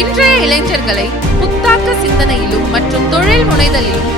இன்றைய இளைஞர்களை புத்தாக்க சிந்தனையிலும் மற்றும் தொழில் முனைதலிலும்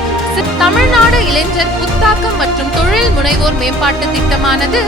தமிழ்நாடு இளைஞர் புத்தாக்கம் மற்றும் தொழில் முனைவோர் மேம்பாட்டு திட்டமானது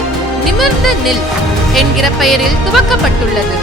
நிமிர்ந்து நில் என்கிற பெயரில் துவக்கப்பட்டுள்ளது.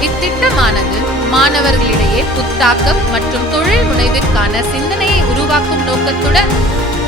இத்திட்டமானது மாணவர்களிடையே புத்தாக்கம் மற்றும் தொழில் முனைவிற்கான சிந்தனையை உருவாக்கும் நோக்கத்துடன்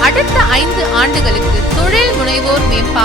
அடுத்த ஐந்து ஆண்டுகளுக்கு தொழில் முனைவோர்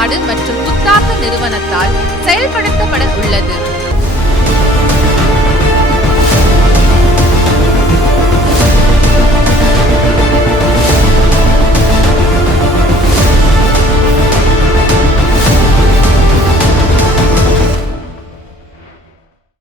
நாடு மற்றும் புத்தாக்க நிறுவனத்தால் செயல்படுத்தப்பட உள்ளது